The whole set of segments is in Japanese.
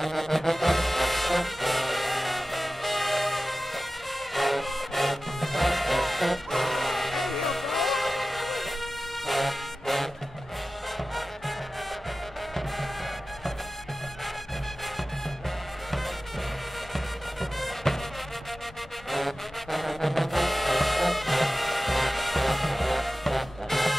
Ha ha ha ha!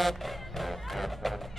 Thank you.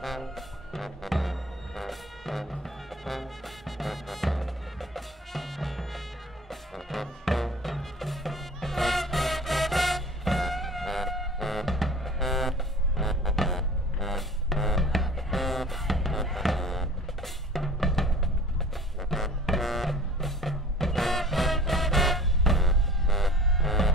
Thank you.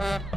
Uh-huh.